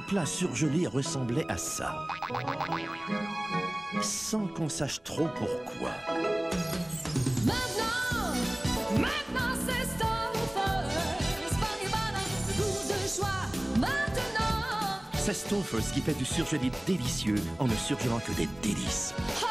les plats surgelés ressemblaient à ça. Sans qu'on sache trop pourquoi. Maintenant, maintenant c'est de choix. Maintenant, C'est Stouffer's qui fait du surgelé délicieux en ne surgelant que des délices. oh,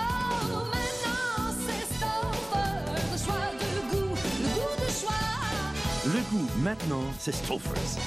maintenant c'est Stouffer. Le choix de goût, le goût de choix. Le goût, maintenant, c'est Stouffer's.